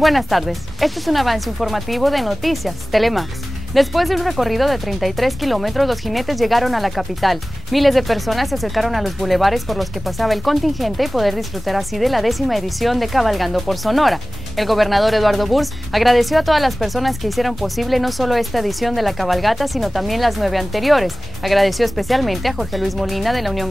Buenas tardes. Este es un avance informativo de Noticias Telemax. Después de un recorrido de 33 kilómetros, los jinetes llegaron a la capital. Miles de personas se acercaron a los bulevares por los que pasaba el contingente y poder disfrutar así de la décima edición de Cabalgando por Sonora. El gobernador Eduardo Burs agradeció a todas las personas que hicieron posible no solo esta edición de la cabalgata, sino también las nueve anteriores. Agradeció especialmente a Jorge Luis Molina de la Unión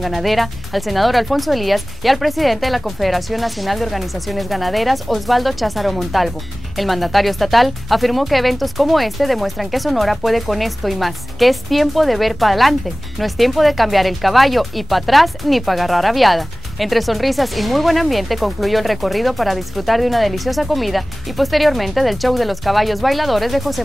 Ganadera, al senador Alfonso Elías y al presidente de la Confederación Nacional de Organizaciones Ganaderas, Osvaldo Cházaro Montalvo. El mandatario estatal afirmó que eventos como este demuestran que Sonora puede con esto y más, que es tiempo de ver para adelante, no es tiempo de cambiar el caballo y para atrás ni para agarrar aviada. Entre sonrisas y muy buen ambiente concluyó el recorrido para disfrutar de una deliciosa comida y posteriormente del show de los caballos bailadores de José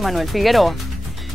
Manuel Figueroa.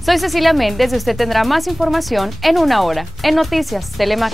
Soy Cecilia Méndez y usted tendrá más información en una hora en Noticias Telemax.